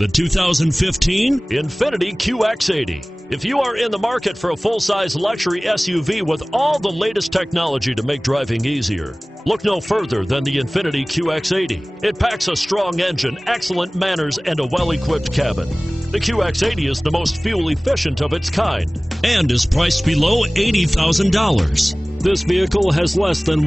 The 2015 Infiniti QX80. If you are in the market for a full-size luxury SUV with all the latest technology to make driving easier, look no further than the Infiniti QX80. It packs a strong engine, excellent manners, and a well-equipped cabin. The QX80 is the most fuel efficient of its kind and is priced below $80,000. This vehicle has less than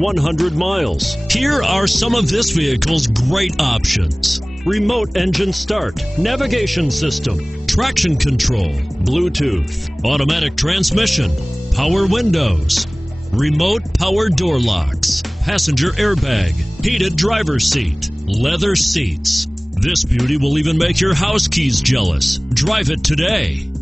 100 miles. Here are some of this vehicle's great options remote engine start, navigation system, traction control, Bluetooth, automatic transmission, power windows, remote power door locks, passenger airbag, heated driver's seat, leather seats. This beauty will even make your house keys jealous. Drive it today.